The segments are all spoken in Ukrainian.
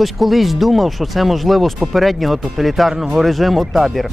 Хтось колись думав, що це можливо з попереднього тоталітарного режиму табір.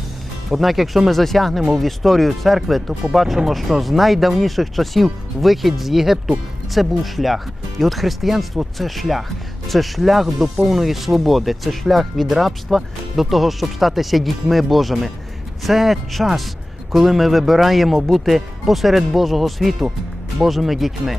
Однак, якщо ми засягнемо в історію церкви, то побачимо, що з найдавніших часів вихід з Єгипту це був шлях. І от християнство це шлях, це шлях до повної свободи, це шлях від рабства до того, щоб статися дітьми Божими. Це час, коли ми вибираємо бути посеред Божого світу Божими дітьми.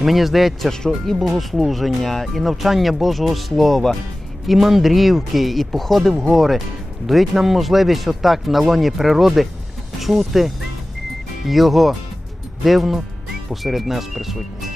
І мені здається, що і богослуження, і навчання Божого Слова, і мандрівки, і походи в гори дають нам можливість отак на лоні природи чути його дивну посеред нас присутність.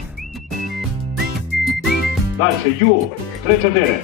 Дальше, ю, три-чотири.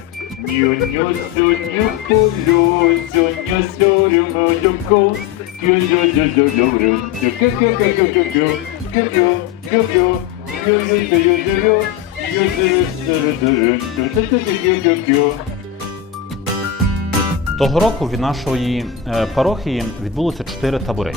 Того року від нашої е, парохії відбулося чотири табори.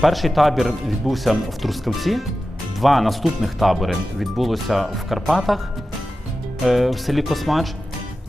Перший табір відбувся в Трускавці, два наступних табори відбулося в Карпатах е, в селі Космач,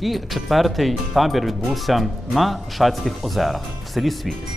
і четвертий табір відбувся на Шацьких озерах в селі Світіс.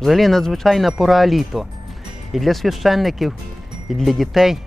Взагалі надзвичайна пора літо і для священників, і для дітей,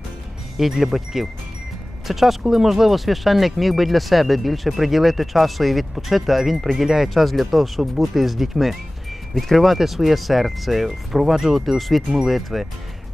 і для батьків. Це час, коли, можливо, священник міг би для себе більше приділити часу і відпочити, а він приділяє час для того, щоб бути з дітьми, відкривати своє серце, впроваджувати у світ молитви,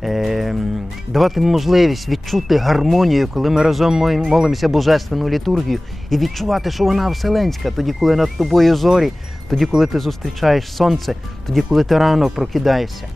ем, давати можливість відчути гармонію, коли ми разом молимося божественну літургію, і відчувати, що вона вселенська, тоді, коли над тобою зорі, тоді, коли ти зустрічаєш сонце, тоді, коли ти рано прокидаєшся.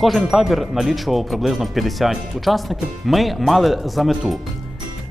Кожен табір налічував приблизно 50 учасників. Ми мали за мету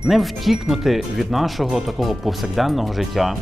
не втікнути від нашого такого повсякденного життя,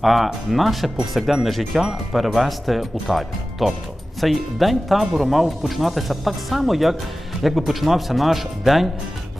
а наше повсякденне життя перевести у табір. Тобто цей день табору мав починатися так само, як якби починався наш день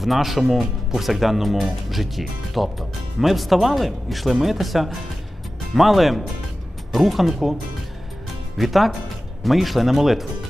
в нашому повсякденному житті. Тобто, ми вставали, йшли митися, мали руханку. Відтак ми йшли на молитву.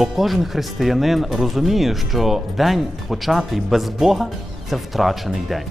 Бо кожен християнин розуміє, що день, початий без Бога, це втрачений день.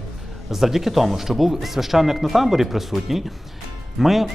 Завдяки тому, що був священник на таборі присутній, ми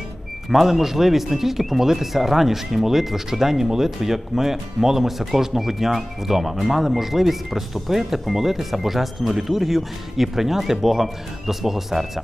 мали можливість не тільки помолитися ранішні молитви, щоденні молитви, як ми молимося кожного дня вдома. Ми мали можливість приступити, помолитися божественну літургію і прийняти Бога до свого серця.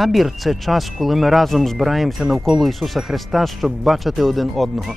Табір це час, коли ми разом збираємося навколо Ісуса Христа, щоб бачити один одного,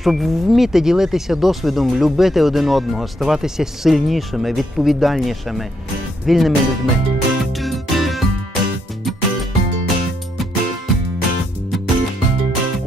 щоб вміти ділитися досвідом, любити один одного, ставатися сильнішими, відповідальнішими, вільними людьми.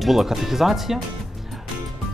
була катехізація.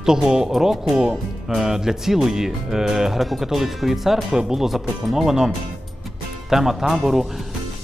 Того року е, для цілої е, греко-католицької церкви було запропоновано тема табору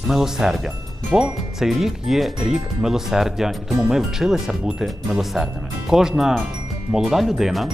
милосердя. Бо цей рік є рік милосердя, і тому ми вчилися бути милосердними. Кожна молода людина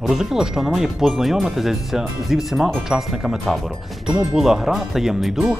розуміла, що вона має познайомитися зі всіма учасниками табору. Тому була гра Таємний друг.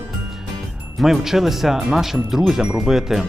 Ми вчилися нашим друзям робити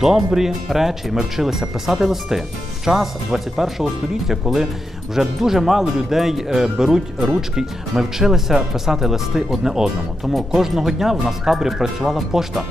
добрі речі. Ми вчилися писати листи в час 21 століття, коли вже дуже мало людей е, беруть ручки. Ми вчилися писати листи одне одному. Тому кожного дня в нас в таборі працювала пошта.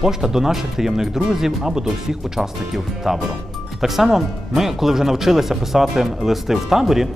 Пошта до наших таємних друзів або до всіх учасників табору. Так само, ми, коли вже навчилися писати листи в таборі,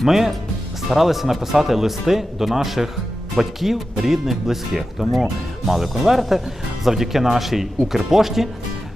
ми старалися написати листи до наших батьків, рідних, близьких. Тому мали конверти завдяки нашій Укрпошті.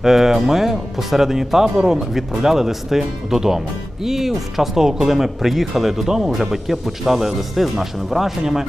е, Ми посередині табору відправляли листи додому. І в час того, коли ми приїхали додому, вже батьки почитали листи з нашими враженнями.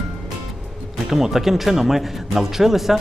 І тому таким чином ми навчилися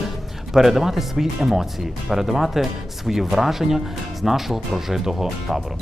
передавати свої емоції, передавати свої враження з нашого прожитого табору.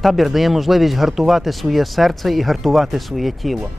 Табір дає можливість гартувати своє серце і гартувати своє тіло.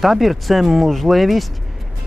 Табір це можливість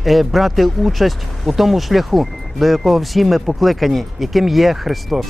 е, брати участь у тому шляху, до якого всі ми покликані, яким є Христос.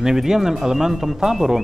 Невід'ємним елементом табору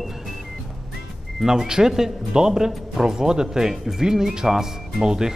навчити добре проводити вільний час молодих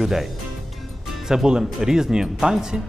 людей. Це були різні танці,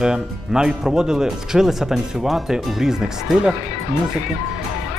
е, навіть проводили, вчилися танцювати в різних стилях музики,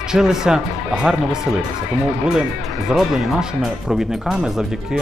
вчилися гарно веселитися. Тому були зроблені нашими провідниками, завдяки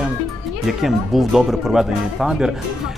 яким був добре проведений табір,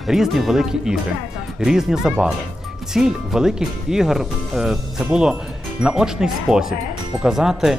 різні великі ігри, різні забави. Ціль великих ігор е, це було наочний спосіб показати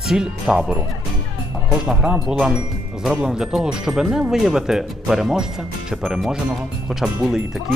ціль табору. Кожна гра була зроблена для того, щоб не виявити переможця чи переможеного, хоча б були і такі,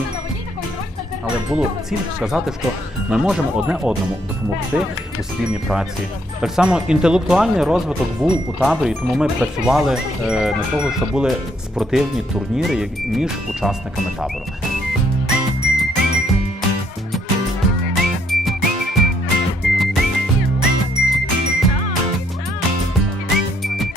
але було ціль сказати, що ми можемо одне одному допомогти у спільній праці. Так само інтелектуальний розвиток був у таборі, тому ми працювали е, на того, що були спортивні турніри між учасниками табору.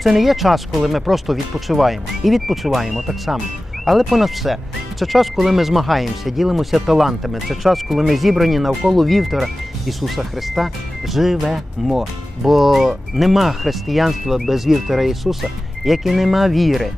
Це не є час, коли ми просто відпочиваємо. І відпочиваємо так само. Але понад все, це час, коли ми змагаємося, ділимося талантами. Це час, коли ми зібрані навколо вівтора Ісуса Христа, живемо. Бо нема християнства без вівтора Ісуса, як і нема віри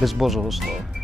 без Божого Слова.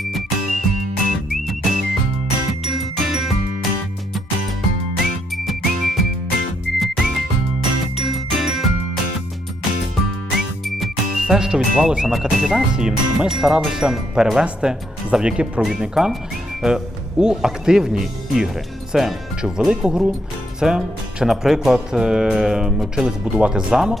Все, що відбувалося на катехізації, ми старалися перевести завдяки провідникам е, у активні ігри. Це чи в велику гру, це чи, наприклад, е, ми вчились будувати замок.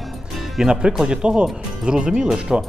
І на прикладі того зрозуміли, що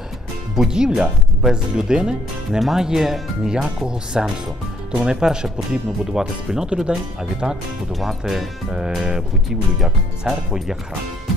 будівля без людини не має ніякого сенсу. Тому найперше потрібно будувати спільноту людей, а відтак будувати е, будівлю як церкву, як храм.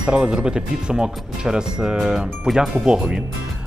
Старалися зробити підсумок через е, подяку Богові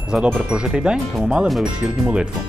за добре прожитий день, тому мали ми вечірню молитву.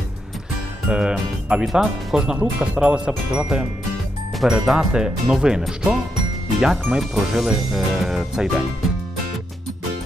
Е, а відтак кожна групка старалася показати, передати новини, що і як ми прожили е, цей день.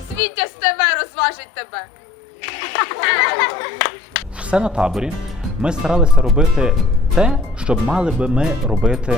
Світя з тебе розважить тебе. Все на таборі ми старалися робити те, що мали би ми робити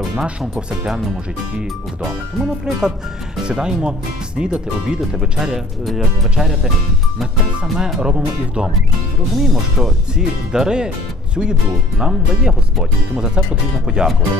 в нашому повсякденному житті вдома. Тому, наприклад, сідаємо снідати, обідати, вечеря, е, вечеряти. Ми те саме робимо і вдома. Розуміємо, що ці дари, цю їду нам дає Господь, і тому за це потрібно подякувати.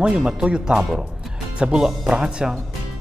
Основною метою табору це була праця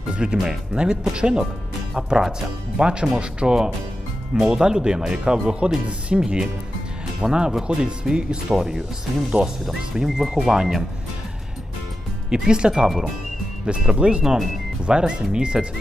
з людьми. Не відпочинок, а праця. Бачимо, що молода людина, яка виходить з сім'ї, вона виходить з своєю історією, своїм досвідом, своїм вихованням. І після табору, десь приблизно вересень місяць,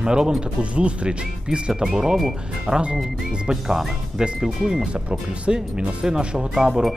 ми робимо таку зустріч після таборову разом з батьками, де спілкуємося про плюси, мінуси нашого табору,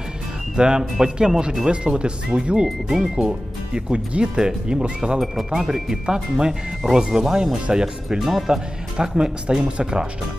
де батьки можуть висловити свою думку, яку діти їм розказали про табір, і так ми розвиваємося як спільнота, так ми стаємося кращими.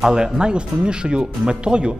Але найосновнішою метою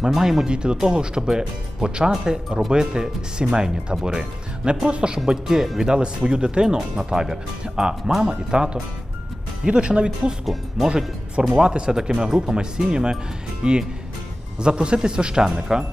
ми маємо дійти до того, щоб почати робити сімейні табори. Не просто щоб батьки віддали свою дитину на табір, а мама і тато, їдучи на відпустку, можуть формуватися такими групами, сім'ями і запросити священника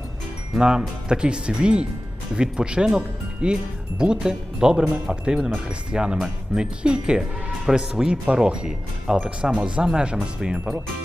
на такий свій відпочинок і бути добрими, активними християнами не тільки при своїй парохії, але так само за межами своєї парохії.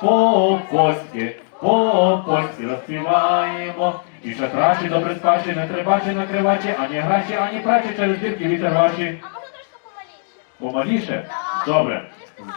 По пості, по пості розпіваємо. І кращі, добре спачі, не трибачі, накривачі, ані грачі, ані прачі, через дірки вітер ваші. Помаліше? Добре.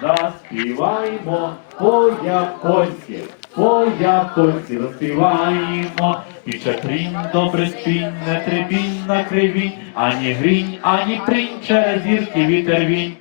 Заспіваємо по японськи, по японськи розспіваємо. І ще трінь, добре спінь, не трибінь на кривінь, ані грінь, ані прінь, через дірки вітер вінь.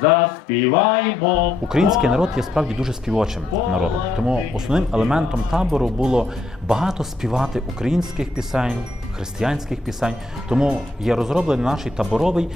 Заспіваємо. Український народ є справді дуже співочим народом. Тому основним елементом табору було багато співати українських пісень, християнських пісень. Тому є розроблений наш таборовий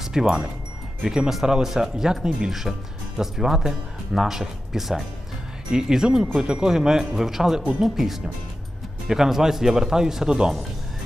співаник, в якій ми старалися якнайбільше заспівати наших пісень. І ізюминкою такою ми вивчали одну пісню, яка називається Я вертаюся додому,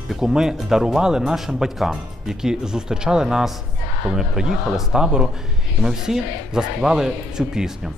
яку ми дарували нашим батькам, які зустрічали нас, коли ми приїхали з табору, і ми всі заспівали цю пісню.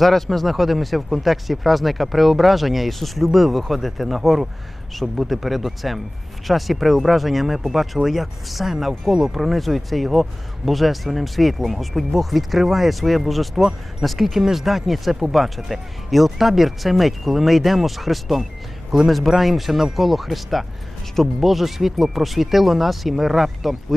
Зараз ми знаходимося в контексті праздника Преображення. Ісус любив виходити на гору, щоб бути перед Отцем. В часі преображення ми побачили, як все навколо пронизується Його божественним світлом. Господь Бог відкриває своє божество, наскільки ми здатні це побачити. І от табір це мить, коли ми йдемо з Христом, коли ми збираємося навколо Христа, щоб Боже світло просвітило нас, і ми раптом у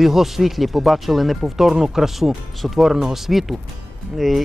Його світлі побачили неповторну красу сотвореного світу,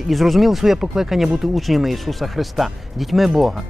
і зрозуміли своє покликання бути учнями Ісуса Христа, дітьми Бога.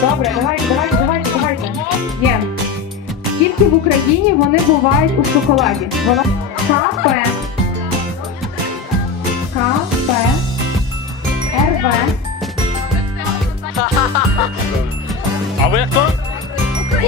Добре, давайте, давайте, давайте, давайте. Є. Тільки в Україні вони бувають у шоколаді. Вона КП. КП. РВ. А ви хто?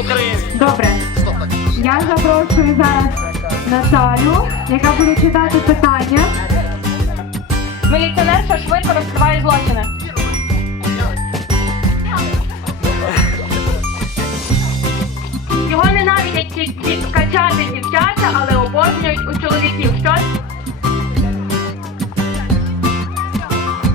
Український. Добре. Я запрошую зараз Наталю, яка буде читати питання. Міліціонерша швидко розкриває злочини.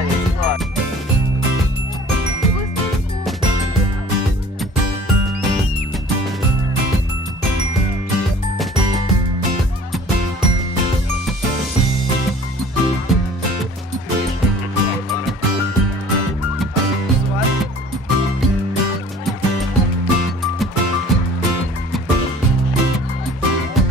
Nice one.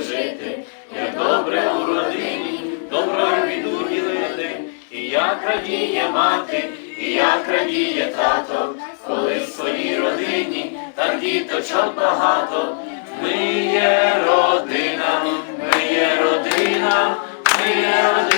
жити, як добре у родині, добро біду ділити, і як радіє мати, і як радіє тато, коли в своїй родині так діточок багато. Ми є родина, ми є родина, ми є родина.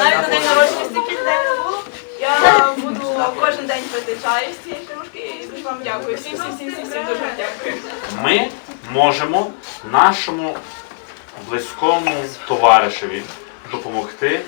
Навіть на день народження стільки людей не було. Я буду кожен день пити чаю з цієї кружки і дуже вам дякую. Всім, всім, всім, всім, всім дуже дякую. Ми можемо нашому близькому товаришеві допомогти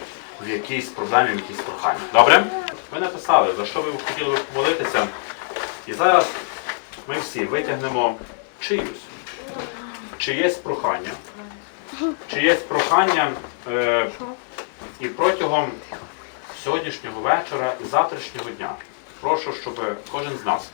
в якійсь проблемі, в якійсь проханні. Добре? Ви написали, за що ви хотіли б помолитися. І зараз ми всі витягнемо чиюсь. Чиєсь прохання. Чиєсь прохання е, і протягом сьогоднішнього вечора і завтрашнього дня. Прошу, щоб кожен з нас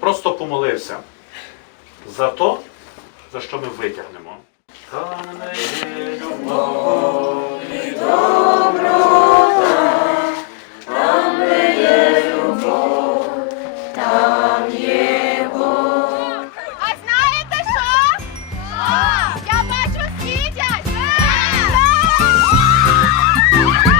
просто помолився за то, за що ми витягнемо. Та не любов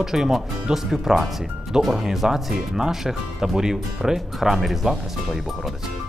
Заохочуємо до співпраці, до організації наших таборів при храмі Різдва Пресвятої Богородиці.